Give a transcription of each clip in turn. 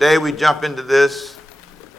Today we jump into this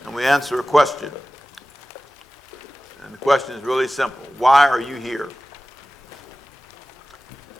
and we answer a question. And the question is really simple Why are you here?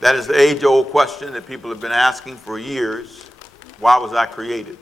That is the age old question that people have been asking for years. Why was I created?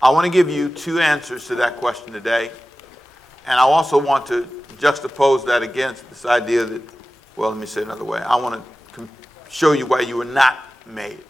I want to give you two answers to that question today. And I also want to juxtapose that against this idea that, well, let me say it another way. I want to show you why you were not made,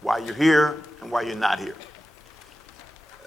why you're here, and why you're not here.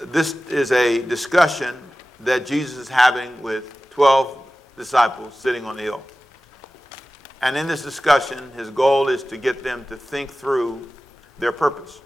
This is a discussion that Jesus is having with 12 disciples sitting on the hill. And in this discussion, his goal is to get them to think through their purpose.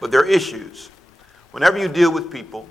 But their issues. Whenever you deal with people,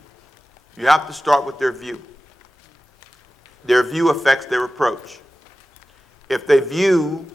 you have to start with their view. Their view affects their approach. If they view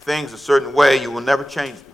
things a certain way, you will never change them.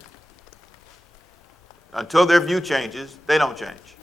Until their view changes, they don't change.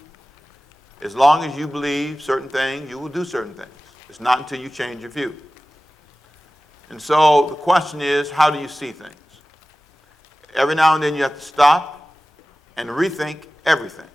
As long as you believe certain things, you will do certain things. It's not until you change your view. And so the question is how do you see things? Every now and then you have to stop and rethink everything.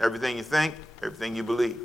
Everything you think, everything you believe.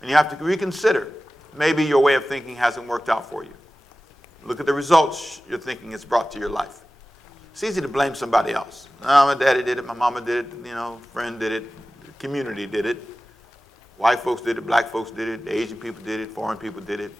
And you have to reconsider. Maybe your way of thinking hasn't worked out for you. Look at the results your thinking has brought to your life. It's easy to blame somebody else. Oh, my daddy did it, my mama did it, you know, friend did it, community did it. White folks did it, black folks did it, Asian people did it, foreign people did it.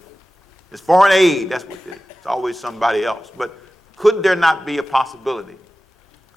It's foreign aid, that's what did it. It's always somebody else. But could there not be a possibility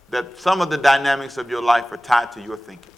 that some of the dynamics of your life are tied to your thinking?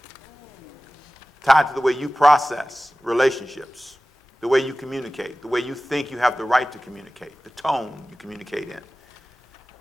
Tied to the way you process relationships, the way you communicate, the way you think you have the right to communicate, the tone you communicate in.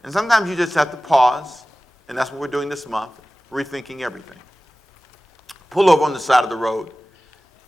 And sometimes you just have to pause, and that's what we're doing this month, rethinking everything. Pull over on the side of the road,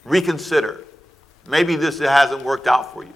reconsider. Maybe this hasn't worked out for you.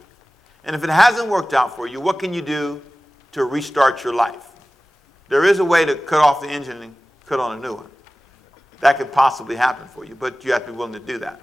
And if it hasn't worked out for you, what can you do to restart your life? There is a way to cut off the engine and cut on a new one. That could possibly happen for you, but you have to be willing to do that.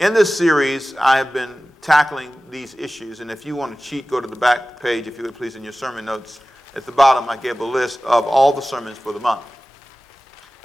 In this series, I have been tackling these issues, and if you want to cheat, go to the back page, if you would please, in your sermon notes. At the bottom, I gave a list of all the sermons for the month.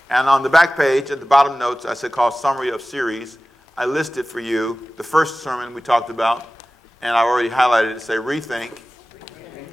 And on the back page, at the bottom notes, I said called Summary of Series. I listed for you the first sermon we talked about, and I already highlighted it. Say, rethink.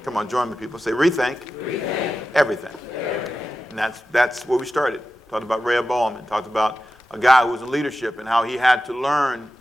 Come on, join me, people. Say, rethink, rethink. Everything. everything. And that's, that's where we started. Talked about Rehoboam and talked about a guy who was in leadership and how he had to learn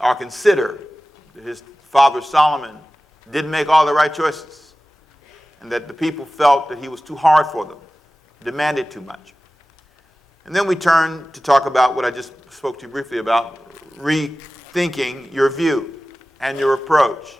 or consider that his father Solomon didn't make all the right choices and that the people felt that he was too hard for them, demanded too much. And then we turn to talk about what I just spoke to you briefly about rethinking your view and your approach.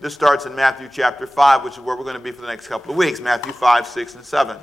This starts in Matthew chapter 5, which is where we're going to be for the next couple of weeks Matthew 5, 6, and 7.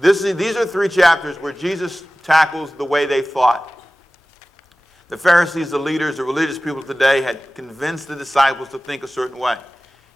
This is, these are three chapters where Jesus tackles the way they thought. The Pharisees, the leaders, the religious people today had convinced the disciples to think a certain way.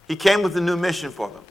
He came with a new mission for them.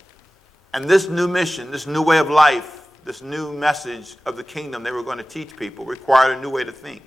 And this new mission, this new way of life, this new message of the kingdom they were going to teach people required a new way to think.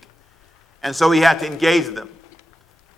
And so he had to engage them.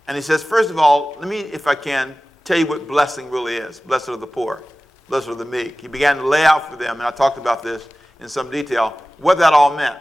And he says, first of all, let me, if I can, tell you what blessing really is. Blessed are the poor, blessed are the meek. He began to lay out for them, and I talked about this in some detail, what that all meant.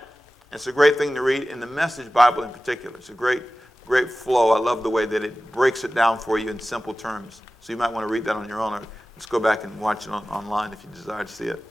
It's a great thing to read in the Message Bible in particular. It's a great, great flow. I love the way that it breaks it down for you in simple terms. So you might want to read that on your own Let's go back and watch it on, online if you desire to see it.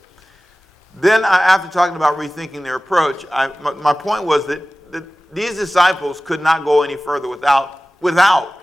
Then, I, after talking about rethinking their approach, I, my, my, point was that, that these disciples could not go any further without, without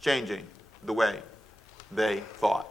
changing the way they thought.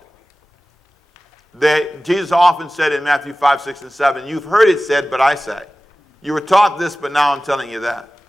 They, Jesus often said in Matthew 5, 6, and 7, You've heard it said, but I say. You were taught this, but now I'm telling you that.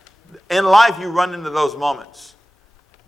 In life, you run into those moments.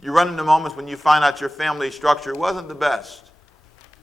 You run into moments when you find out your family structure wasn't the best.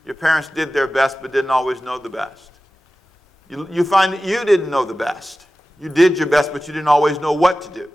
Your parents did their best but didn't always know the best. You, you find that you didn't know the best. You did your best, but you didn't always know what to do.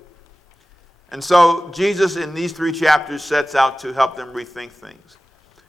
And so Jesus, in these three chapters, sets out to help them rethink things.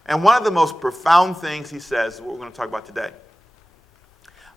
And one of the most profound things he says, what we're going to talk about today.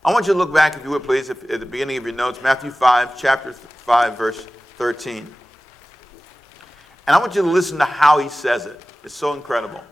I want you to look back, if you would please, at the beginning of your notes, Matthew 5, chapter 5, verse 13. And I want you to listen to how he says it. It's so incredible.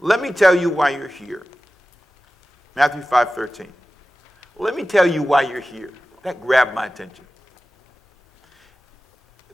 Let me tell you why you're here. Matthew 5:13. Let me tell you why you're here. that grabbed my attention.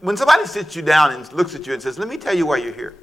When somebody sits you down and looks at you and says, Let me tell you why you're here.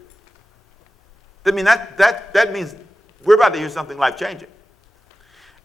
I mean, that, that, that means we're about to hear something life changing.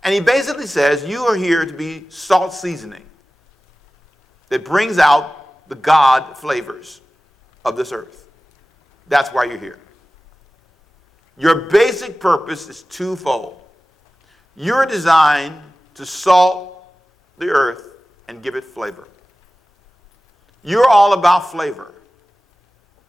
And he basically says, You are here to be salt seasoning that brings out the God flavors of this earth. That's why you're here. Your basic purpose is twofold. You're designed to salt the earth and give it flavor. You're all about flavor.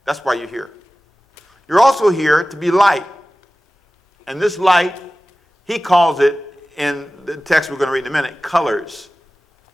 That's why you're here. You're also here to be light. And this light, he calls it in the text we're going to read in a minute, colors,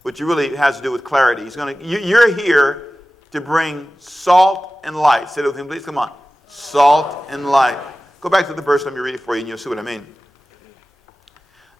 which really has to do with clarity. He's going to, you're here to bring salt and light. Say it with him, please. Come on. Salt and light. Go back to the verse. Let me read it for you, and you'll see what I mean.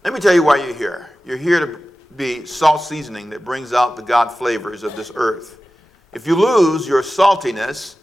Let me tell you why you're here. You're here to be salt seasoning that brings out the God flavors of this earth. If you lose your saltiness,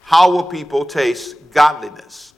how will people taste godliness?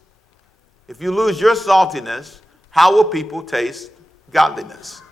If you lose your saltiness, how will people taste godliness?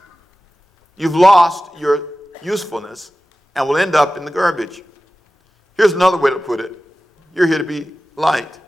You've lost your usefulness and will end up in the garbage. Here's another way to put it you're here to be light,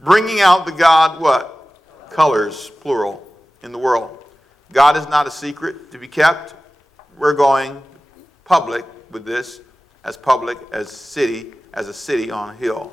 bringing out the God, what? Colors, plural, in the world. God is not a secret to be kept. We're going public with this, as public as city, as a city on a hill.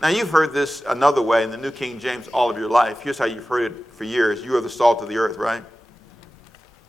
Now you've heard this another way in the New King James all of your life. Here's how you've heard it for years. You are the salt of the earth, right?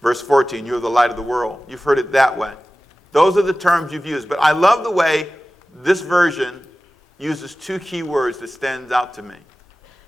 Verse 14, you are the light of the world. You've heard it that way. Those are the terms you've used. But I love the way this version uses two key words that stands out to me.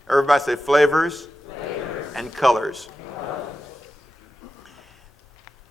Everybody say flavors, flavors. and colors.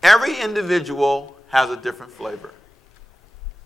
Every individual has a different flavor.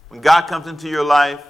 When God comes into your life,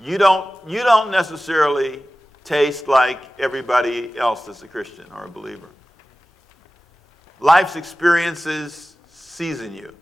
you don't, you don't necessarily taste like everybody else that's a Christian or a believer. Life's experiences season you.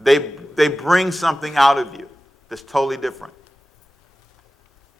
They, they bring something out of you that's totally different.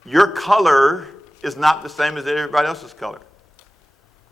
Your color is not the same as everybody else's color.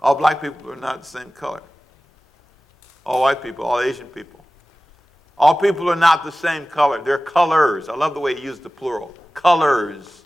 All black people are not the same color all white people, all Asian people. All people are not the same color. They're colors. I love the way he used the plural. Colors.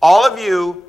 All of you,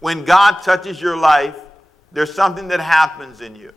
when God touches your life, there's something that happens in you.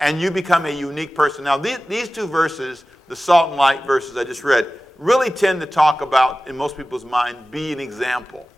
And you become a unique person. Now, these, two verses, the salt and light verses I just read, really tend to talk about, in most people's mind, be an example.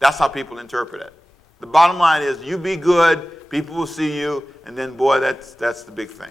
That's how people interpret it. The bottom line is you be good, people will see you, and then, boy, that's, that's the big thing.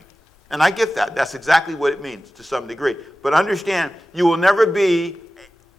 And I get that. That's exactly what it means to some degree. But understand, you will never be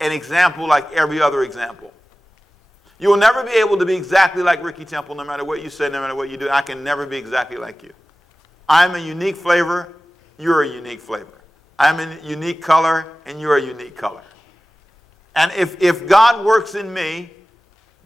an example like every other example. You will never be able to be exactly like Ricky Temple no matter what you say, no matter what you do. I can never be exactly like you. I'm a unique flavor, you're a unique flavor. I'm a unique color, and you're a unique color. And if, if God works in me,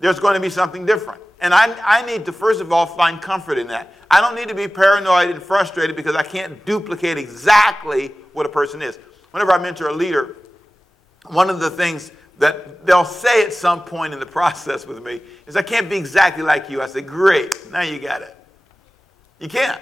there's going to be something different. And I, I need to, first of all, find comfort in that. I don't need to be paranoid and frustrated because I can't duplicate exactly what a person is. Whenever I mentor a leader, one of the things that they'll say at some point in the process with me is, I can't be exactly like you. I say, Great, now you got it. You can't.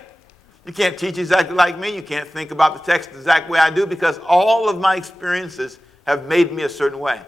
You can't teach exactly like me. You can't think about the text the exact way I do because all of my experiences have made me a certain way.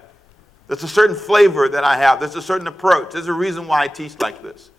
There's a certain flavor that I have. There's a certain approach. There's a reason why I teach like this.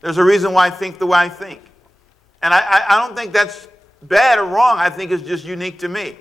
There's a reason why I think the way I think. And I, I, I don't think that's bad or wrong. I think it's just unique to me.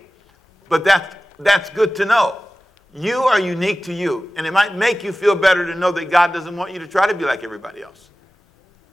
But that's, that's good to know. You are unique to you. And it might make you feel better to know that God doesn't want you to try to be like everybody else.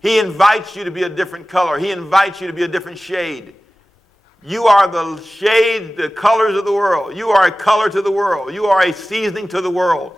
He invites you to be a different color, He invites you to be a different shade. You are the shade, the colors of the world. You are a color to the world. You are a seasoning to the world.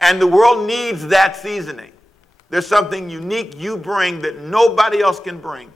And the world needs that seasoning. There's something unique you bring that nobody else can bring.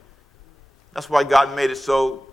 That's why God made it so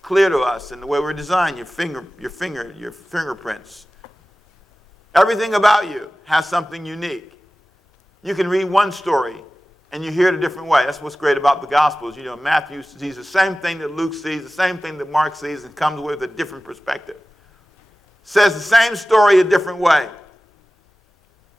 clear to us in the way we're designed, your finger, your finger, your fingerprints. Everything about you has something unique. You can read one story and you hear it a different way. That's what's great about the Gospels. You know, Matthew sees the same thing that Luke sees, the same thing that Mark sees, and comes with a different perspective. Says the same story a different way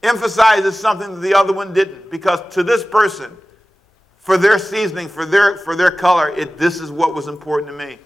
emphasizes something that the other one didn't. Because to this person, for their seasoning, for their, for their color, it, this is what was important to me.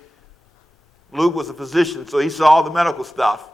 Luke was a physician, so he saw all the medical stuff.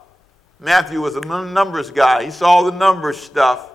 Matthew was a numbers guy, he saw all the numbers stuff.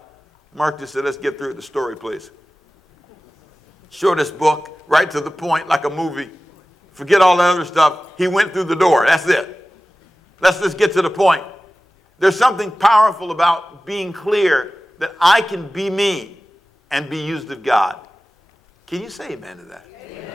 Mark just said, let's get through the story, please. Shortest book, right to the point, like a movie. Forget all the other stuff. He went through the door. That's it. Let's just get to the point. There's something powerful about being clear that I can be me and be used of God. Can you say amen to that? Amen.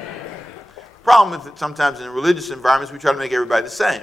Problem with it sometimes in religious environments, we try to make everybody the same.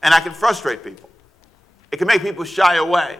And I can frustrate people. It can make people shy away.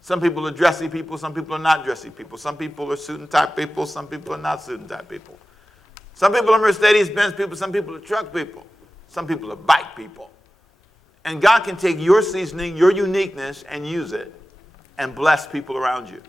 Some people are dressy people, some people are not dressy people. Some people are suit and tie people, some people are not suit and tie people. Some people are Mercedes Benz people, some people are truck people, some people are bike people. And God can take your seasoning, your uniqueness, and use it and bless people around you.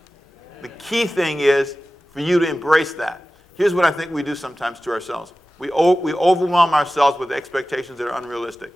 The key thing is for you to embrace that. Here's what I think we do sometimes to ourselves we, o- we overwhelm ourselves with expectations that are unrealistic.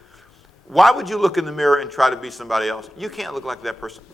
Why would you look in the mirror and try to be somebody else? You can't look like that person.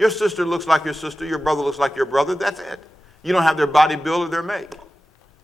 Your sister looks like your sister, your brother looks like your brother, that's it. You don't have their body build or their make.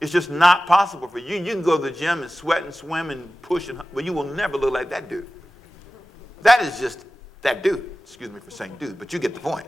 It's just not possible for you. You can go to the gym and sweat and swim and push, and, but you will never look like that dude. That is just that dude. Excuse me for saying dude, but you get the point.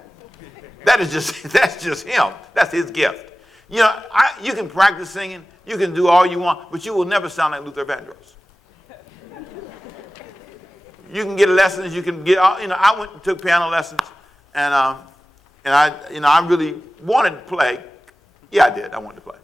That is just that's just him. That's his gift. You know, I, you can practice singing, you can do all you want, but you will never sound like Luther Vandross. You can get lessons. You can get. You know, I went and took piano lessons, and um, and I, you know, I really wanted to play. Yeah, I did. I wanted to play.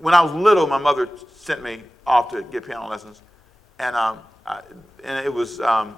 When I was little, my mother sent me off to get piano lessons, and um, I, and it was um,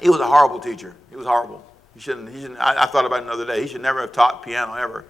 he was a horrible teacher. He was horrible. He shouldn't. He shouldn't. I, I thought about it another day. He should never have taught piano ever.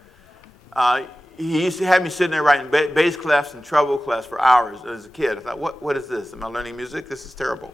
Uh, he used to have me sitting there writing bass clefs and treble clefs for hours as a kid. I thought, what, what is this? Am I learning music? This is terrible.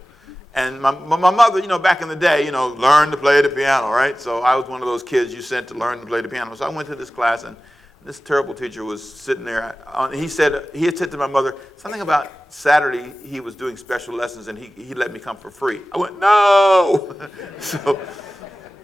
And my, my mother, you know, back in the day, you know, learned to play the piano, right? So I was one of those kids you sent to learn to play the piano. So I went to this class, and this terrible teacher was sitting there. He said, he had said to my mother something about Saturday he was doing special lessons, and he, he let me come for free. I went, no! so,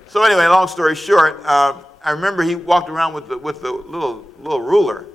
so anyway, long story short, uh, I remember he walked around with the, with the little, little ruler.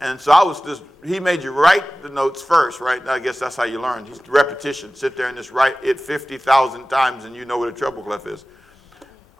And so I was just, he made you write the notes first, right? I guess that's how you learn. Just repetition. Sit there and just write it 50,000 times and you know what a treble clef is.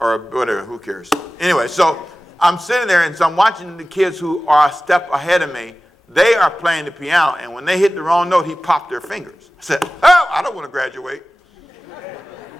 Or whatever, who cares? Anyway, so I'm sitting there and so I'm watching the kids who are a step ahead of me. They are playing the piano, and when they hit the wrong note, he popped their fingers. I said, Oh, I don't want to graduate.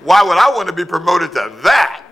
Why would I want to be promoted to that?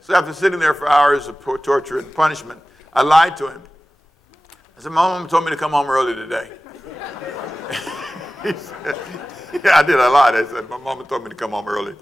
So after sitting there for hours of torture and punishment, I lied to him. I said, My mom told me to come home early today. said, Yeah, I did. a lied. I said, My mama told me to come home early.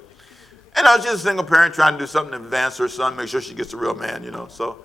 And I was just a single parent trying to do something to advance her son, make sure she gets a real man, you know. So,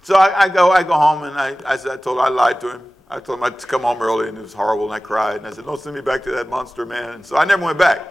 so I, I go, I go home and I, I, said, I told I lied to him. I told him I'd come home early and it was horrible and I cried. And I said, Don't send me back to that monster man. And so I never went back.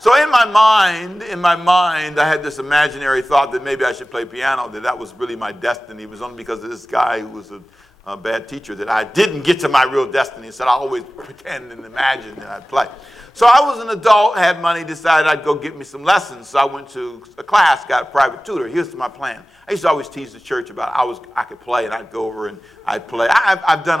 So in my mind, in my mind, I had this imaginary thought that maybe I should play piano, that that was really my destiny. It was only because of this guy who was a, a bad teacher that I didn't get to my real destiny. So I always pretend and imagine that I'd play. So I was an adult, had money, decided I'd go get me some lessons. So I went to a class, got a private tutor. Here's my plan. I used to always tease the church about I was I could play and I'd go over and I'd play. I, have I've done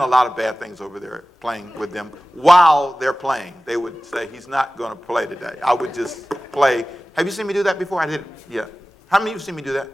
a lot of bad things over there playing with them while they're playing. They would say he's not going to play today. I would just play. Have you seen me do that before? I did. Yeah. How many of you have seen me do that?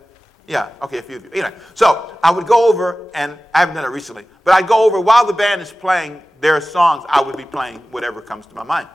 Yeah. Okay, a few of you. Anyway, so I would go over and I haven't done it recently, but I'd go over while the band is playing their songs. I would be playing whatever comes to my mind.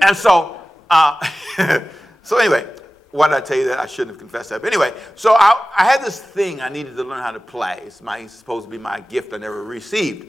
And so, uh, so anyway, why did I tell you that? I shouldn't have confessed that. But anyway, so I, I had this thing I needed to learn how to play. It's, my, supposed to be my gift I never received.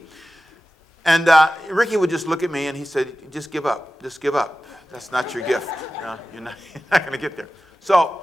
And uh, Ricky would just look at me and he said, just give up. Just give up. That's not your gift. you're not, not going to get there. So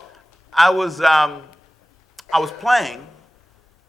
I was, um, I was playing.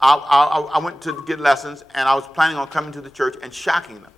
I, I, I went to get lessons and I was planning on coming to the church and shocking them.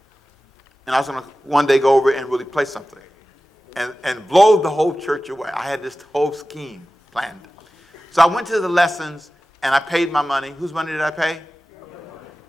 And I was going to one day go over and really play something and, and blow the whole church away. I had this whole scheme planned. So I went to the lessons and I paid my money. Whose money did I pay?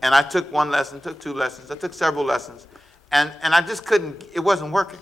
And I took one lesson, took two lessons, I took several lessons, and, and I just couldn't, it wasn't working.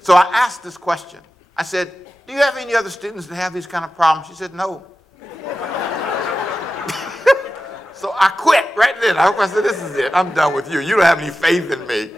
So I asked this question. I said, Do you have any other students that have these kind of problems? She said, No. so I quit right then. I said, This is it. I'm done with you. You don't have any faith in me.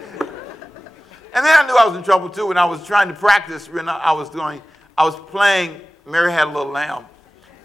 And then I knew I was in trouble too when I was trying to practice. When I was doing, I was playing Mary Had a Little Lamb.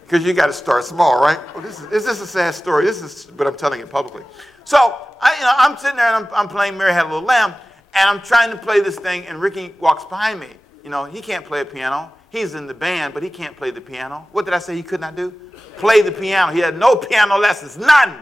Because you got to start small, right? Oh, this is, is this a sad story? This is, but I'm telling it publicly. So I, you know, I'm sitting there and I'm, I'm playing Mary Had a Little Lamb, and I'm trying to play this thing, and Ricky walks behind me. You know, he can't play a piano. He's in the band, but he can't play the piano. What did I say he could not do? Play the piano. He had no piano lessons, none.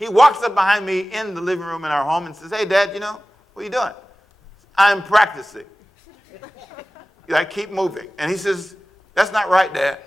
He walks up behind me in the living room in our home and says, Hey, Dad, you know, what are you doing? I'm practicing. I keep moving. And he says, That's not right, Dad.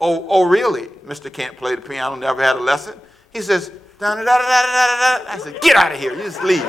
Oh, oh, really? Mr. Can't play the piano, never had a lesson. He says, da da da da da da. I said, Get out of here. You just leave.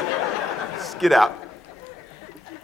Just get out.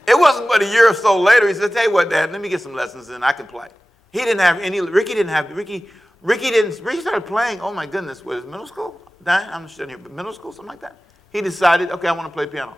It wasn't but a year or so later, he said, Tell you what, Dad, let me get some lessons and I can play. He didn't have any, Ricky didn't have, Ricky, Ricky didn't, Ricky started playing, oh my goodness, what is middle school? I'm sitting here, but middle school, something like that. He decided, okay, I want to play piano.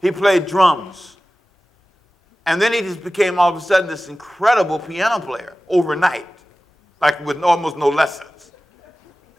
He played drums. And then he just became all of a sudden this incredible piano player overnight, like with almost no lessons.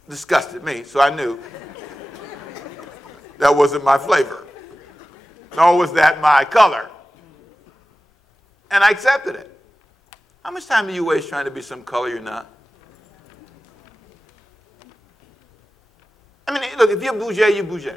Disgusted me, so I knew that wasn't my flavor. Nor was that my color. And I accepted it. How much time do you waste trying to be some color you're not? I mean, look, if you're bougie, you're bougie.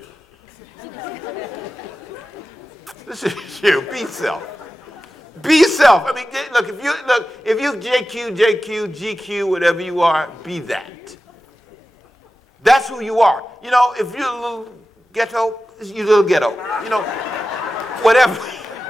this is you. Be self. Be self. I mean, look, if you look, if you JQ, JQ, GQ, whatever you are, be that. That's who you are. You know, if you're a little ghetto, you're a little ghetto. You know, whatever.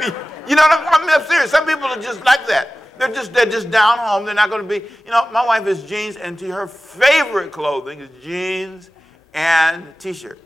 You know what I'm, I'm serious. Some people are just like that. They're just they're just down home. They're not going to be. You know, my wife is jeans, and to her favorite clothing is jeans and t-shirt.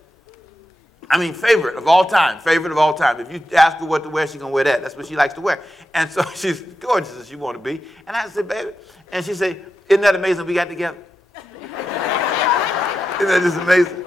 I mean, favorite of all time. Favorite of all time. If you ask her what to wear, she's gonna wear that. That's what she likes to wear. And so she's gorgeous as she want to be. And I said, baby, and she said, isn't that amazing we got together? isn't that just amazing?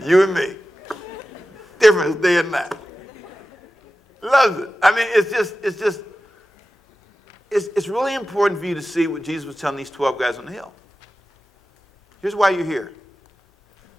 You and me. Difference day and night loves it. I mean, it's just, it's just, it's, it's really important for you to see what Jesus was telling these 12 guys on the hill. Here's why you're here.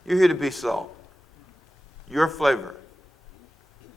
You're here to be salt. Your flavor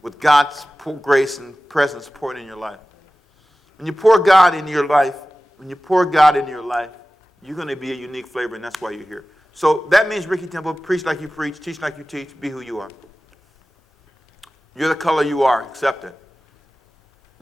with God's grace and presence poured in your life. When you pour God into your life, when you pour God into your life, you're going to be a unique flavor, and that's why you're here. So that means Ricky Temple, preach like you preach, teach like you teach, be who you are. You're the color you are. Accept it.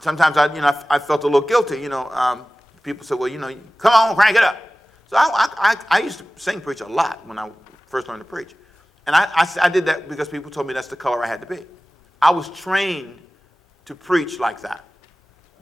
Sometimes I, you know, I, felt a little guilty. You know, um, people said, "Well, you know, come on, crank it up." So I, I, I used to sing preach a lot when I first learned to preach, and I, I, I did that because people told me that's the color I had to be. I was trained to preach like that.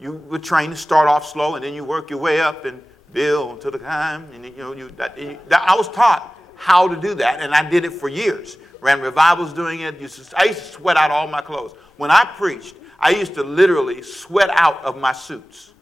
You were trained to start off slow, and then you work your way up and build to the time. And you know, you, that, you that, I was taught how to do that, and I did it for years ran revivals doing it. I used to sweat out all my clothes. When I preached, I used to literally sweat out of my suits.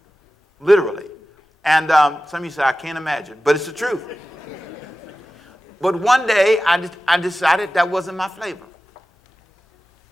Literally. And um, some of you say, I can't imagine, but it's the truth. but one day, I, I decided that wasn't my flavor.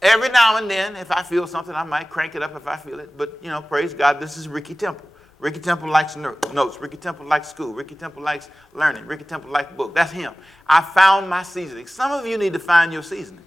Every now and then, if I feel something, I might crank it up if I feel it. But, you know, praise God, this is Ricky Temple. Ricky Temple likes notes. Ricky Temple likes school. Ricky Temple likes learning. Ricky Temple likes book. That's him. I found my seasoning. Some of you need to find your seasoning.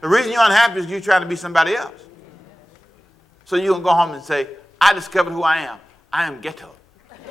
The reason you're unhappy is you're trying to be somebody else. So going to go home and say, I discovered who I am. I am ghetto.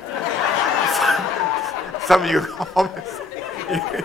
Some of you go home and say,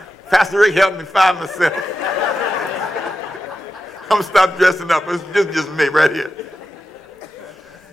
Pastor Rick helped me find myself. I'm to stop dressing up. It's just, just me right here.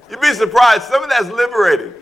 You'd be surprised. Some of that's liberating.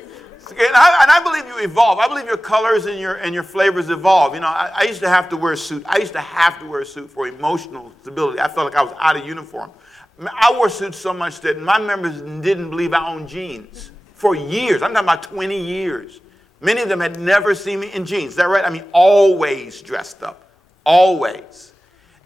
And I, and I, believe you evolve. I believe your colors and your, and your flavors evolve. You know, I, I, used to have to wear a suit. I used to have to wear a suit for emotional stability. I felt like I was out of uniform. I wore suits so much that my members didn't believe I owned jeans for years. I'm talking about 20 years. Many of them had never seen me in jeans. Is that right? I mean, always dressed up. Always.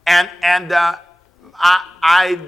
And, and uh, I, I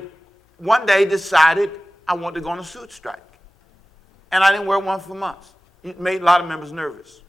one day decided I wanted to go on a suit strike. And I didn't wear one for months. It made a lot of members nervous.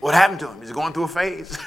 what happened to him? He's going through a phase.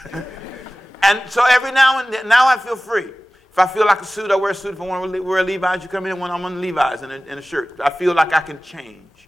and so every now and then, now I feel free. If I feel like a suit, I wear a suit. If I want to wear Levi's, you come in when I'm on Levi's and a, and a shirt. I feel like I can change.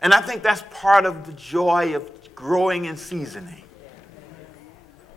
And I think that's part of the joy of growing and seasoning.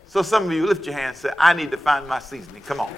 So some of you lift your hand and say, I need to find my seasoning. Come on.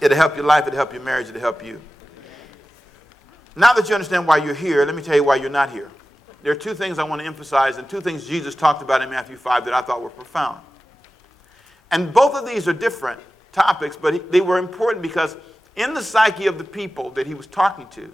It'll help your life, it'll help your marriage, it'll help you. Now that you understand why you're here, let me tell you why you're not here. There are two things I want to emphasize, and two things Jesus talked about in Matthew 5 that I thought were profound. And both of these are different topics, but they were important because in the psyche of the people that he was talking to,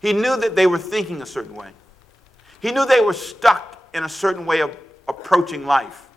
he knew that they were thinking a certain way. He knew they were stuck in a certain way of approaching life.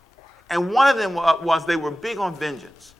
And one of them was they were big on vengeance.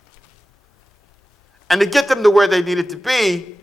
And to get them to where they needed to be,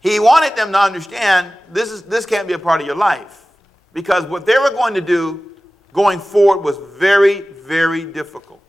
he wanted them to understand this, is, this can't be a part of your life. Because what they were going to do going forward was very, very difficult.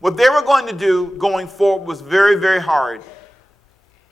What they were going to do going forward was very, very hard.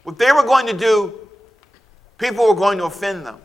What they were going to do, people were going to offend them.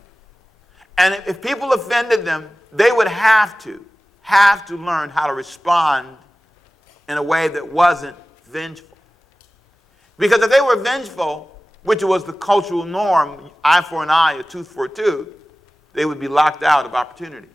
And if people offended them, they would have to, have to learn how to respond in a way that wasn't vengeful. Because if they were vengeful, which was the cultural norm, eye for an eye, a tooth for a tooth, they would be locked out of opportunity.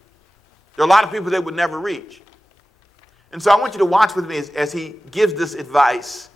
There are a lot of people they would never reach. And so I want you to watch with me as, as he gives this advice.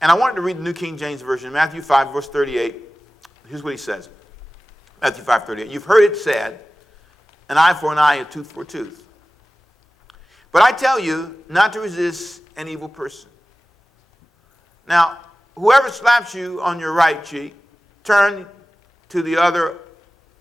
And I wanted to read the New King James Version, Matthew 5, verse 38. Here's what he says Matthew 5, 38. You've heard it said, an eye for an eye, a tooth for a tooth. But I tell you not to resist an evil person. Now, whoever slaps you on your right cheek, turn to the other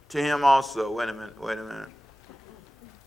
to him also. Wait a minute, wait a minute.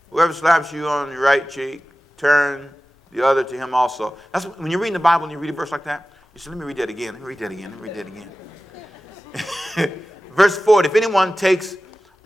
Whoever slaps you on your right cheek, turn the other to him also. That's when you're reading the Bible and you read a verse like that, you say, let me read that again. Let me read that again. Let me read that again. verse 4 if anyone takes,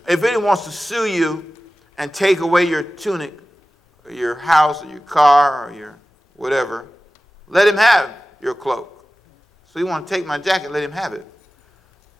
if anyone wants to sue you and take away your tunic, or your house, or your car, or your whatever, let him have your cloak. So you want to take my jacket, let him have it.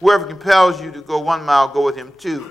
Whoever compels you to go one mile, go with him two.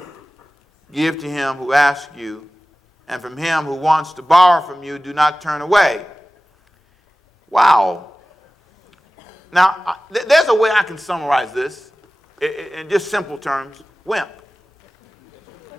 Give to him who asks you and from him who wants to borrow from you, do not turn away. Wow. Now, there's a way I can summarize this in just simple terms wimp.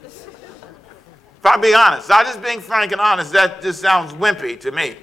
If I'm being honest, I'm just being frank and honest, that just sounds wimpy to me.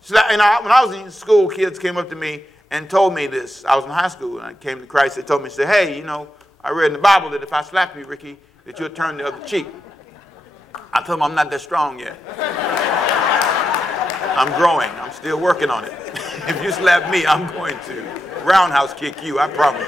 So that, and I, when I was in school, kids came up to me and told me this. I was in high school and I came to Christ. They told me, say, hey, you know, I read in the Bible that if I slap you, Ricky, that you'll turn the other cheek. I told him I'm not that strong yet. I'm growing. I'm still working on it. if you slap me, I'm going to roundhouse kick you. I promise.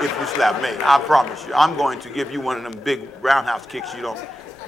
If you slap me, I promise you. I'm going to give you one of them big roundhouse kicks you don't.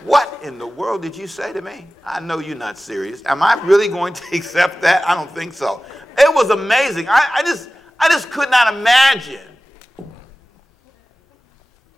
What in the world did you say to me? I know you're not serious. Am I really going to accept that? I don't think so. It was amazing. I, I just, I just could not imagine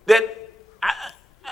that I,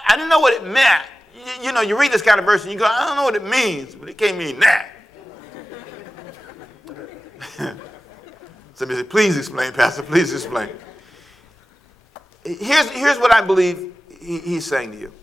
I didn't know what it meant you, you know, you read this kind of verse and you go, I don't know what it means, but it can't mean that. Somebody said, please explain, Pastor, please explain. Here's, here's what I believe he, he's saying to you.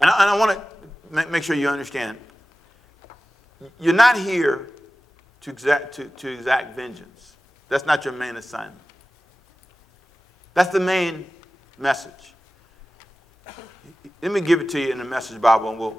And I, I want to make sure you understand. You're not here to exact, to, to exact vengeance. That's not your main assignment. That's the main message. Let me give it to you in the Message Bible and we'll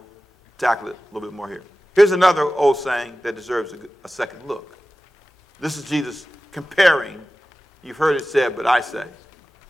tackle it a little bit more here. Here's another old saying that deserves a, a second look. This is Jesus comparing, you've heard it said, but I say,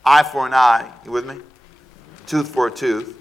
eye for an eye. You with me? Tooth for a tooth.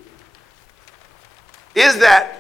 Is that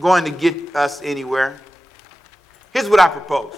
going to get us anywhere? Here's what I propose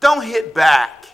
don't hit back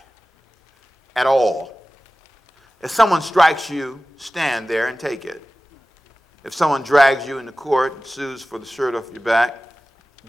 at all. If someone strikes you, stand there and take it. If someone drags you into court and sues for the shirt off your back,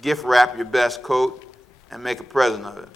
gift wrap your best coat and make a present of it.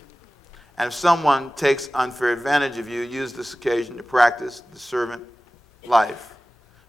And if someone takes unfair advantage of you, use this occasion to practice the servant life.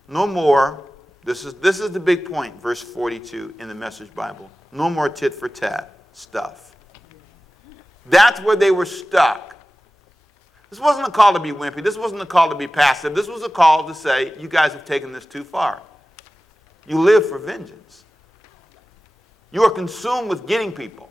No more, this is, this is the big point, verse 42 in the Message Bible. No more tit for tat stuff. That's where they were stuck. This wasn't a call to be wimpy. This wasn't a call to be passive. This was a call to say, you guys have taken this too far. You live for vengeance. You are consumed with getting people.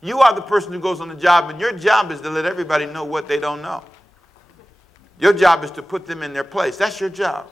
You are the person who goes on the job, and your job is to let everybody know what they don't know. Your job is to put them in their place. That's your job.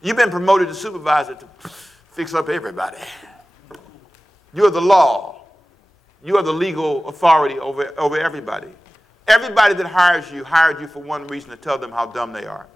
You've been promoted to supervisor to fix up everybody. You're the law. You are the legal authority over, over everybody. Everybody that hires you hired you for one reason to tell them how dumb they are.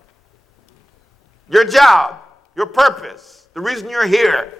Your job, your purpose, the reason you're here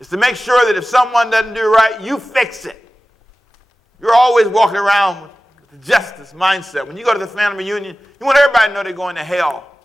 is to make sure that if someone doesn't do right, you fix it. You're always walking around with the justice mindset. When you go to the family reunion, you want everybody to know they're going to hell.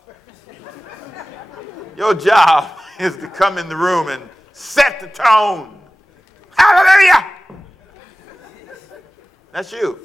Your job is to come in the room and set the tone. Hallelujah! That's you.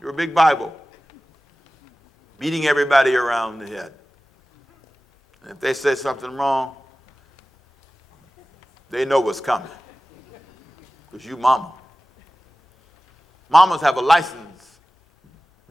You're a big Bible, beating everybody around the head. And if they say something wrong, they know what's coming. Because you mama. Mamas have a license.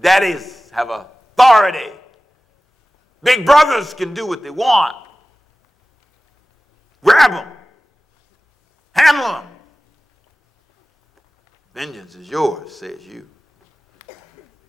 Daddies have authority. Big brothers can do what they want. Grab them. Handle them. Vengeance is yours, says you.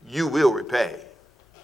You will repay.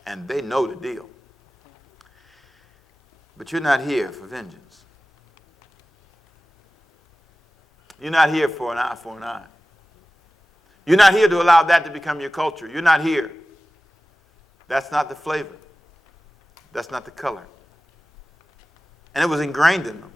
And they know the deal. But you're not here for vengeance. You're not here for an eye for an eye. You're not here to allow that to become your culture. You're not here. That's not the flavor. That's not the color. And it was ingrained in them.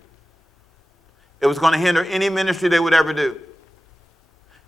It was going to hinder any ministry they would ever do.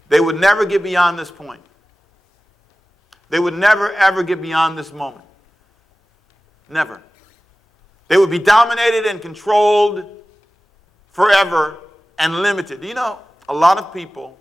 They would never get beyond this point. They would never, ever get beyond this moment. Never. They would be dominated and controlled forever and limited. You know, a lot of people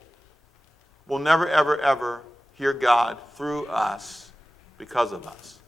will never, ever, ever hear God through us because of us.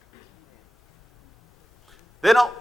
They don't,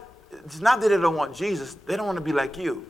it's not that they don't want Jesus, they don't want to be like you.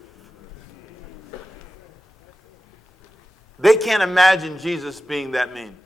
They can't imagine Jesus being that mean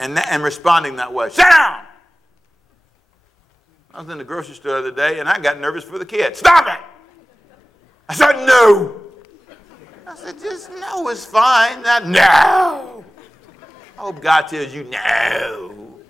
and, that, and responding that way. Sit down! I was in the grocery store the other day and I got nervous for the kid. Stop it! I said, no. I said, just no is fine. Not no. I hope God tells you no.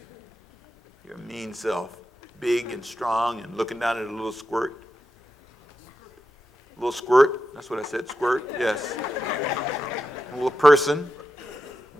Your mean self, big and strong and looking down at a little squirt. A little squirt. That's what I said, squirt. Yes. A little person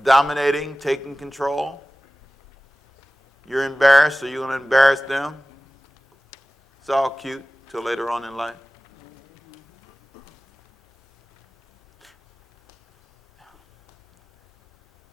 dominating, taking control. You're embarrassed, so you're going to embarrass them. It's all cute till later on in life.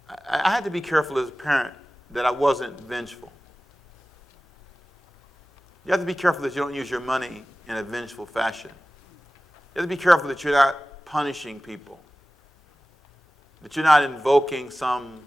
I, I had to be careful as a parent that I wasn't vengeful. You have to be careful that you don't use your money in a vengeful fashion. You have to be careful that you're not punishing people, that you're not invoking some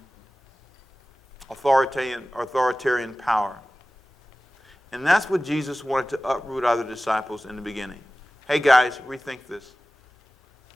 authoritarian, authoritarian power. And that's what Jesus wanted to uproot other disciples in the beginning. Hey guys, rethink this.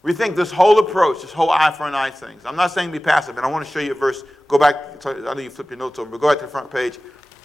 Rethink this whole approach, this whole eye for an eye thing. I'm not saying be passive, and I want to show you a verse. Go back, I know you flip your notes over, but go back to the front page.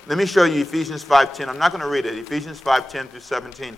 Let me show you Ephesians 5.10. I'm not going to read it. Ephesians 5.10 through 17.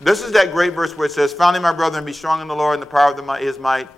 This is that great verse where it says, Finally, my brethren, be strong in the Lord and the power of the, might, his might.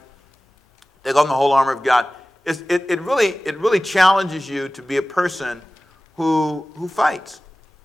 Take on the whole armor of God. It, it, really, it really challenges you to be a person who, who fights.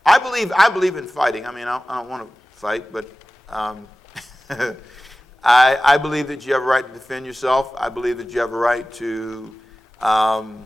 I believe, I believe in fighting. I mean, I, don't want to fight, but um, I, I, believe that you have a right to defend yourself. I believe that you have a right to um,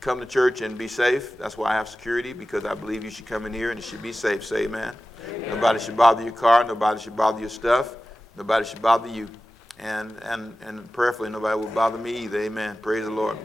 come to church and be safe. That's why I have security, because I believe you should come in here and it should be safe. Say amen. amen. Nobody should bother your car. Nobody should bother your stuff. Nobody should bother you. And, and, and prayerfully, nobody will bother me either. Amen. Praise the Lord.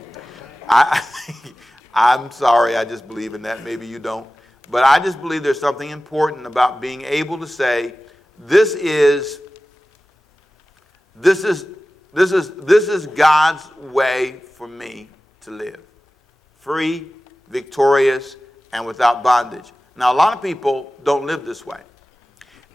I, I'm sorry, I just believe in that. Maybe you don't. But I just believe there's something important about being able to say, this is, this is, this is, this is God's way for me to live. Free, victorious, and without bondage. Now, a lot of people don't live this way.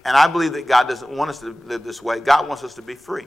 And I believe that God doesn't want us to live this way. God wants us to be free.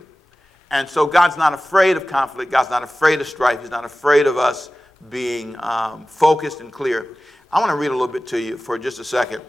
And so God's not afraid of conflict. God's not afraid of strife. He's not afraid of us being um, focused and clear. I want to read a little bit to you for just a second.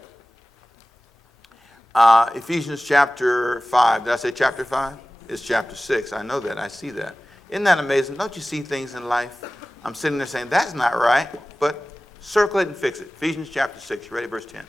Uh, Ephesians chapter 5. Did I say chapter 5? It's chapter 6. I know that. I see that. Isn't that amazing? Don't you see things in life? I'm sitting there saying, that's not right, but circle it and fix it. Ephesians chapter 6. You ready? Verse 10.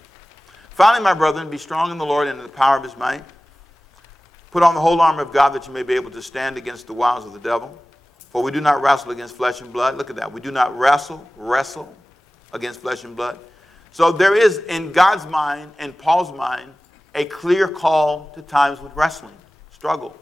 Finally, my brethren, be strong in the Lord and in the power of his might. Put on the whole armor of God that you may be able to stand against the wiles of the devil. For we do not wrestle against flesh and blood. Look at that. We do not wrestle, wrestle against flesh and blood. So there is, in God's mind and Paul's mind, a clear call to times with wrestling, struggle.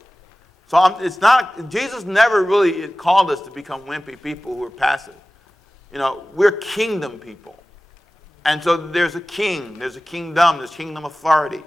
So I'm, it's not, Jesus never really called us to become wimpy people who are passive. You know, we're kingdom people. And so there's a king, there's a kingdom, there's kingdom authority.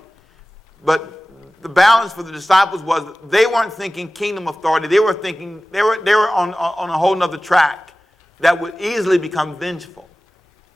But the balance for the disciples was they weren't thinking kingdom authority. They were thinking, they were, they were on, on a whole nother track that would easily become vengeful.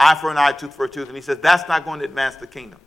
Eye for an eye, tooth for a tooth. And he says, that's not going to advance the kingdom.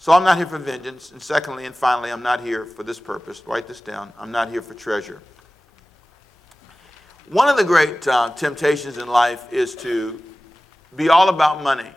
So I'm not here for vengeance. And secondly and finally, I'm not here for this purpose. Write this down. I'm not here for treasure. One of the great uh, temptations in life is to be all about money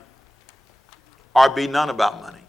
or be none about money.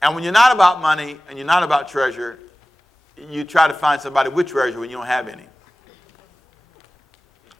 And when you're not about money and you're not about treasure, you try to find somebody with treasure when you don't have any.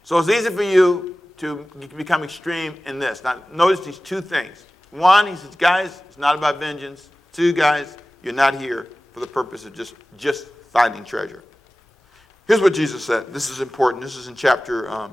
So it's easy for you to become extreme in this. Now, notice these two things. One, he says, guys, it's not about vengeance. Two, guys, you're not here for the purpose of just, just finding treasure. Here's what Jesus said. This is important. This is in chapter, um,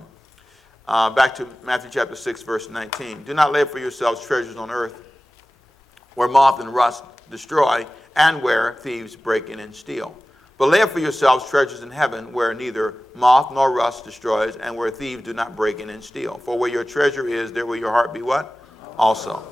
uh, back to Matthew chapter 6, verse 19. Do not lay up for yourselves treasures on earth where moth and rust destroy and where thieves break in and steal. But lay up for yourselves treasures in heaven where neither moth nor rust destroys and where thieves do not break in and steal. For where your treasure is, there will your heart be what? Also.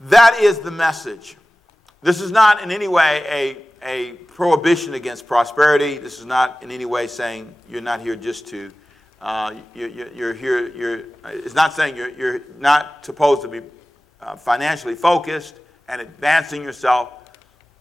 That is the message. This is not in any way a, a prohibition against prosperity. This is not in any way saying you're not here just to, uh, you, you, you're here, you're, it's not saying you're, you're not supposed to be uh, financially focused and advancing yourself.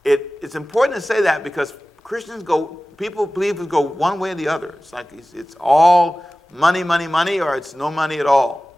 It, it's important to say that because Christians go, people believe go one way or the other. It's like it's, it's all money, money, money, or it's no money at all.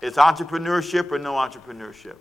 It's entrepreneurship or no entrepreneurship.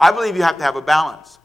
I believe you have to have a balance.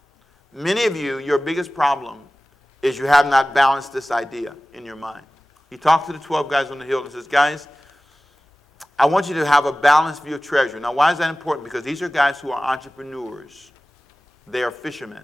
Many of you, your biggest problem is you have not balanced this idea in your mind. He talked to the 12 guys on the hill and says, Guys, I want you to have a balanced view of treasure. Now, why is that important? Because these are guys who are entrepreneurs, they are fishermen.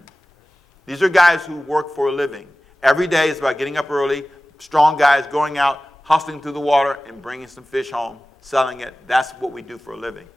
These are guys who work for a living. Every day is about getting up early, strong guys going out, hustling through the water, and bringing some fish home, selling it. That's what we do for a living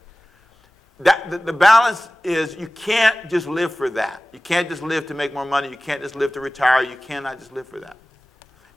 that the, the, balance is you can't just live for that. You can't just live to make more money. You can't just live to retire. You cannot just live for that.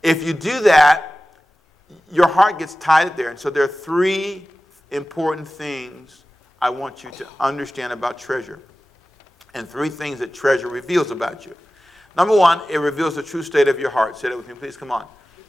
If you do that, your heart gets tied there. And so there are three important things I want you to understand about treasure. And three things that treasure reveals about you. Number one, it reveals the true state of your heart. Say that with me, please. Come on.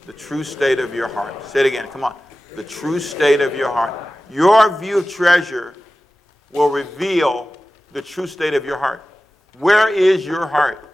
The true state of your heart. Say it again. Come on. The true state of your heart. Your view of treasure will reveal the true state of your heart. Where is your heart?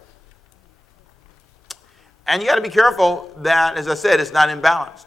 And you got to be careful that, as I said, it's not imbalanced.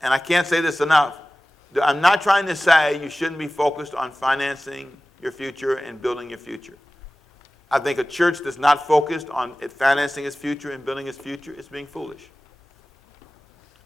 And I can't say this enough. I'm not trying to say you shouldn't be focused on financing your future and building your future. I think a church that's not focused on financing its future and building its future is being foolish.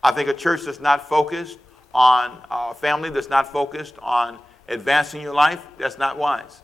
I think a church that's not focused on a family that's not focused on advancing your life, that's not wise.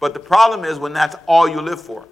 But the problem is when that's all you live for.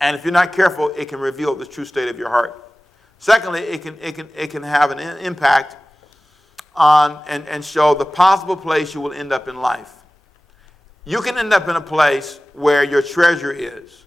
And if you're not careful, it can reveal the true state of your heart. Secondly, it can, it can, it can have an impact on and, and show the possible place you will end up in life. You can end up in a place where your treasure is.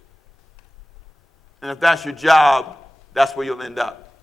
And if that's your job, that's where you'll end up.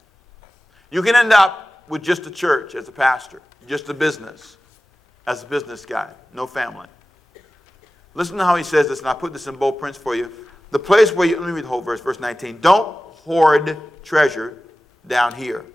You can end up with just a church as a pastor, just a business, as a business guy, no family. Listen to how he says this, and I put this in bold prints for you. The place where you, let me read the whole verse, verse 19. Don't hoard treasure down here,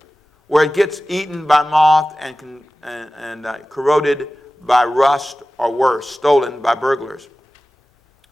where it gets eaten by moth and, and, and uh, corroded by rust or worse, stolen by burglars.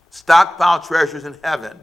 Stockpile treasures in heaven,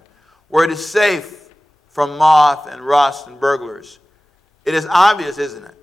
where it is safe from moth and rust and burglars. It is obvious, isn't it?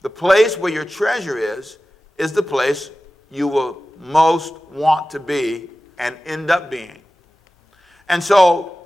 The place where your treasure is, is the place you will most want to be and end up being. And so,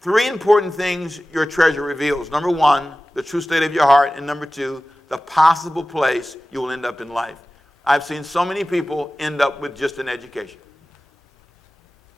three important things your treasure reveals. Number one, the true state of your heart. And number two, the possible place you will end up in life. I've seen so many people end up with just an education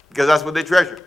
because that's what they treasure.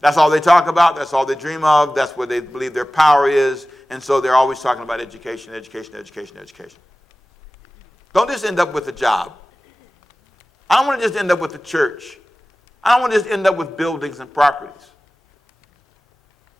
That's all they talk about. That's all they dream of. That's what they believe their power is. And so they're always talking about education, education, education, education. Don't just end up with a job. I don't want to just end up with a church. I don't want to just end up with buildings and properties.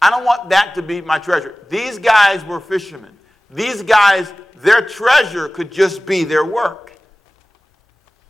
I don't want that to be my treasure. These guys were fishermen. These guys, their treasure could just be their work.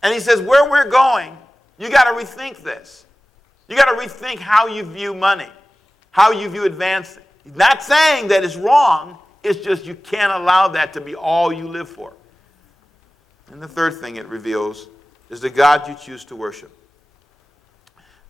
And he says, Where we're going, you got to rethink this. You got to rethink how you view money, how you view advancing. Not saying that it's wrong, it's just you can't allow that to be all you live for. And the third thing it reveals is the God you choose to worship.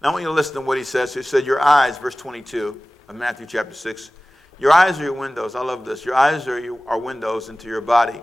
Now I want you to listen to what he says. He said, Your eyes, verse 22 of Matthew chapter 6, your eyes are your windows. I love this. Your eyes are, your, are windows into your body.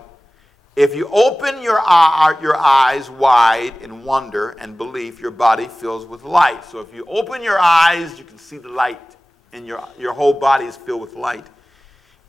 If you open your, eye, your eyes wide in wonder and belief, your body fills with light. So if you open your eyes, you can see the light, and your, your whole body is filled with light.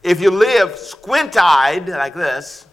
If you live squint eyed like this,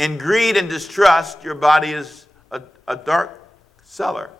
in greed and distrust, your body is a, a dark cellar.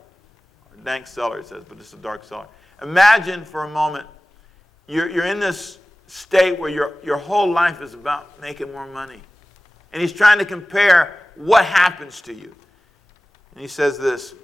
A dank cellar, it says, but it's a dark cellar. Imagine for a moment you're, you're in this state where your, your whole life is about making more money and he's trying to compare what happens to you. And he says this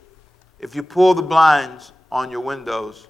if you pull the blinds on your windows,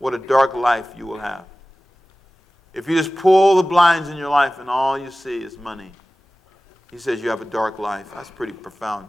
what a dark life you will have. If you just pull the blinds in your life and all you see is money, he says you have a dark life. That's pretty profound.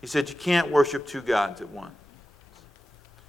He said you can't worship two gods at once.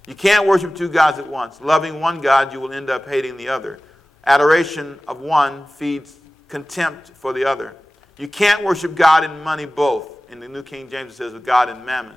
You can't worship two gods at once. Loving one God, you will end up hating the other. Adoration of one feeds contempt for the other. You can't worship God and money both. In the New King James, it says with God and mammon.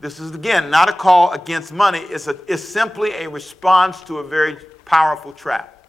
This is, again, not a call against money, it's, a, it's simply a response to a very powerful trap.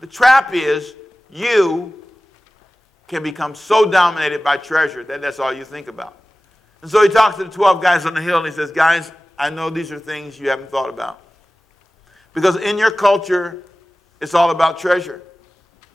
The trap is you can become so dominated by treasure that that's all you think about. And so he talks to the 12 guys on the hill and he says, Guys, I know these are things you haven't thought about. Because in your culture, it's all about treasure.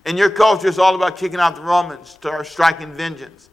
In your culture, it's all about kicking out the Romans, start striking vengeance.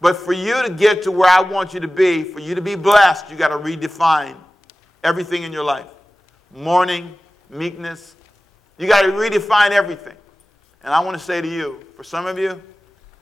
But for you to get to where I want you to be, for you to be blessed, you got to redefine everything in your life mourning, meekness. You got to redefine everything. And I want to say to you, for some of you,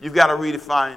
you've got to redefine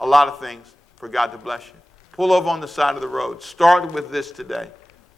a lot of things for God to bless you. Pull over on the side of the road. Start with this today.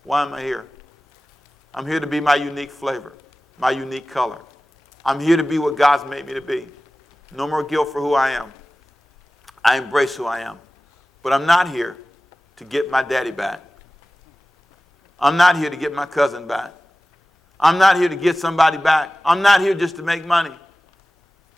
Why am I here? I'm here to be my unique flavor, my unique color. I'm here to be what God's made me to be. No more guilt for who I am. I embrace who I am. But I'm not here to get my daddy back. I'm not here to get my cousin back. I'm not here to get somebody back. I'm not here just to make money.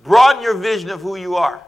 Broaden your vision of who you are.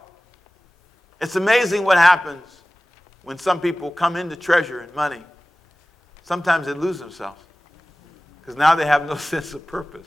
It's amazing what happens when some people come into treasure and money. Sometimes they lose themselves because now they have no sense of purpose.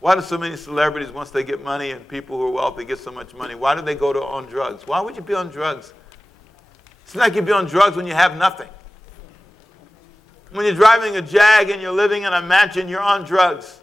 Why do so many celebrities, once they get money and people who are wealthy get so much money, why do they go to on drugs? Why would you be on drugs? It's like you'd be on drugs when you have nothing. When you're driving a Jag and you're living in a mansion, you're on drugs.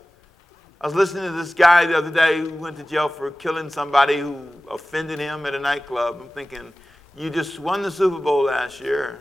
I was listening to this guy the other day who went to jail for killing somebody who offended him at a nightclub. I'm thinking, you just won the Super Bowl last year.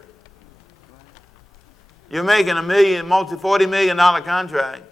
You're making a million, multi $40 million contract.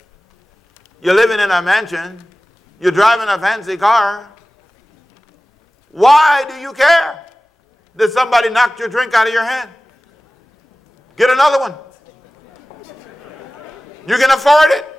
You're living in a mansion. You're driving a fancy car. Why do you care that somebody knocked your drink out of your hand? Get another one. You can afford it.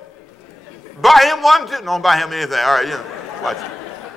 Buy him one too. Don't buy him anything. All right, you know, watch.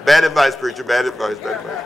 Bad advice, preacher. Bad advice. Bad advice.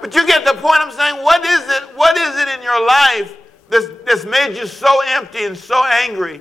But you get the point I'm saying. What is it? What is it in your life that's, that's made you so empty and so angry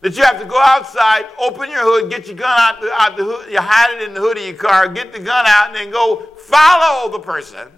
that you have to go outside, open your hood, get your gun out the, out the hood, you hide it in the hood of your car, get the gun out, and then go follow the person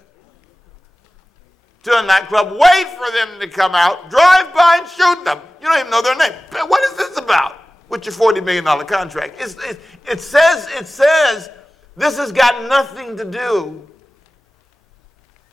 to a nightclub, wait for them to come out, drive by and shoot them. You don't even know their name. What is this about with your $40 million contract? It's, it, it, says, it says this has got nothing to do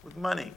with money.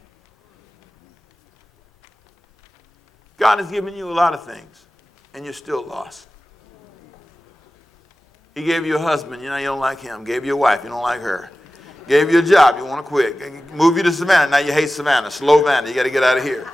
God has given you a lot of things and you're still lost. He gave you a husband, you know, you don't like him. Gave you a wife, you don't like her. Gave you a job, you want to quit. Move you to Savannah, now you hate Savannah. Slow, Savannah, you got to get out of here.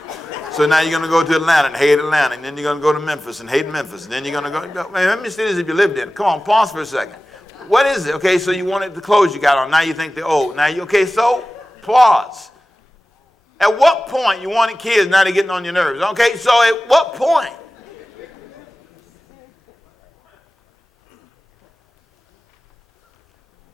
So now you're going to go to Atlanta and hate Atlanta, and then you're going to go to Memphis and hate Memphis, and then you're going to go. Man, let me see this if you lived in. Come on, pause for a second. What is it? Okay, so you wanted the clothes you got on. Now you think they're old. Now you okay? So pause. At what point you wanted kids? Now they're getting on your nerves. Okay, so at what point?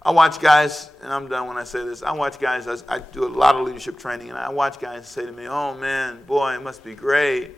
I watch guys, and I'm done when I say this. I watch guys, I, I, do a lot of leadership training, and I watch guys say to me, Oh man, boy, it must be great.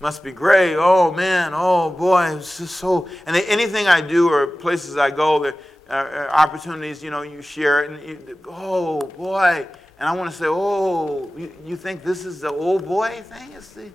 Must be great. Oh man, oh boy, it's just so. And they, anything I do or places I go, there are opportunities, you know, you share it, and you, oh boy. And I want to say, Oh, you, you think this is the old boy thing? It's the,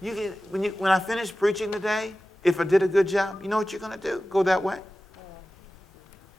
you can, when, you, when I finish preaching today, if I did a good job, you know what you're going to do? Go that way.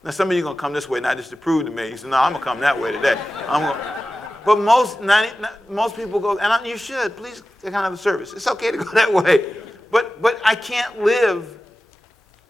Now, some of you are going to come this way, not just to prove to me. You say, no, I'm going to come that way today. I'm gonna, but most, 90, most people go, and I, you should, please come out of the service. It's okay to go that way. But, but I can't live,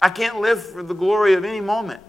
I can't live for the glory of any moment.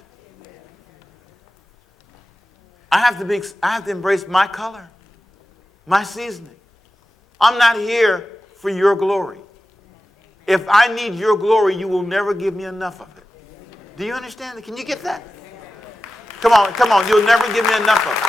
I have to, be, I have to embrace my color, my seasoning. I'm not here for your glory. If I need your glory, you will never give me enough of it. Do you understand? Can you get that? Come on, come on. You'll never give me enough of it.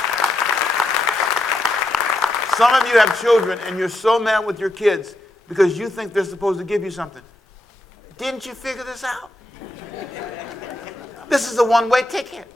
Some of you have children and you're so mad with your kids because you think they're supposed to give you something. Didn't you figure this out? This is a one way ticket.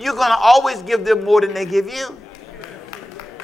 You're going to always give them more than they give you.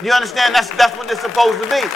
You understand? That's, that's what they're supposed to be.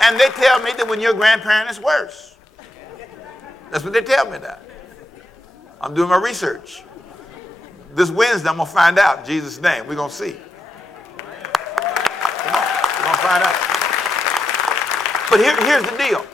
And they tell me that when you're a grandparent, it's worse. That's what they tell me that. I'm doing my research. This Wednesday, I'm going to find out Jesus' name. We're going to see. Come on. We're going to find out. But here, here's the deal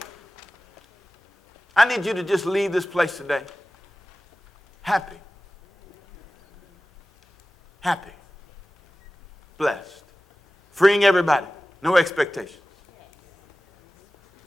I need you to just leave this place today happy, happy, blessed, freeing everybody, no expectations.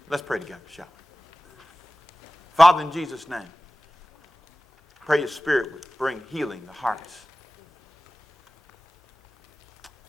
Let's pray together, shall we? Father, in Jesus' name. Pray your spirit would bring healing to hearts.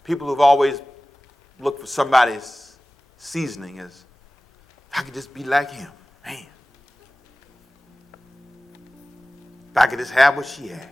People who've always looked for somebody's seasoning as, I could just be like him. Man. If I could just have what she had.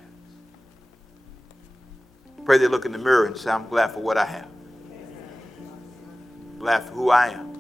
Pray they look in the mirror and say, I'm glad for what I have. Glad for who I am.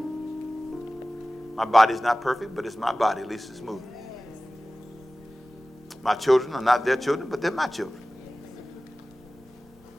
My body's not perfect, but it's my body. At least it's moving. My children are not their children, but they're my children.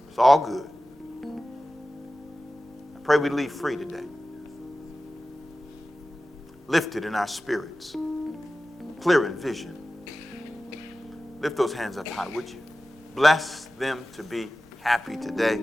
It's all good. I pray we leave free today. Lifted in our spirits, clear in vision. Lift those hands up high, would you? Bless them to be happy today.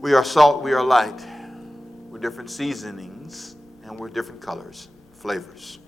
We are salt, we are light. We're different seasonings, and we're different colors, flavors.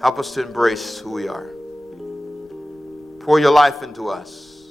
Help us to embrace who we are. Pour your life into us.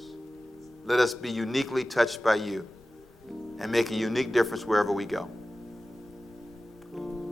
Let us be uniquely touched by you and make a unique difference wherever we go.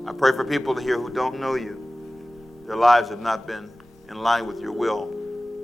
I pray for people here who don't know you. Their lives have not been in line with your will.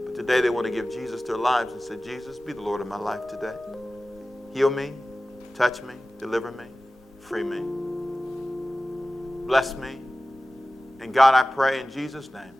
But today they want to give Jesus their lives and say, Jesus, be the Lord of my life today. Heal me, touch me, deliver me, free me, bless me, and God, I pray in Jesus' name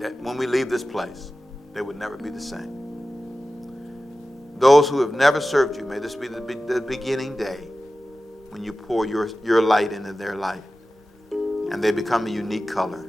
that when we leave this place, they would never be the same. Those who have never served you, may this be the, the beginning day when you pour your, your light into their life and they become a unique color.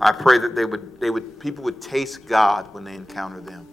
I pray that they would, they would, people would taste God when they encounter them.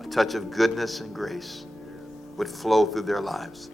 A touch of goodness and grace would flow through their lives.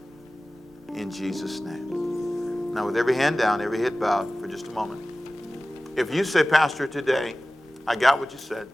In Jesus' name. Now, with every hand down, every head bowed for just a moment. If you say, Pastor, today, I got what you said,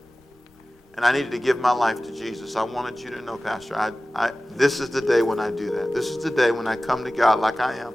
and I needed to give my life to Jesus, I wanted you to know, Pastor, I, I, this is the day when I do that. This is the day when I come to God like I am,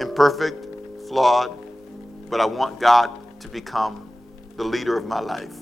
imperfect, flawed, but I want God to become the leader of my life.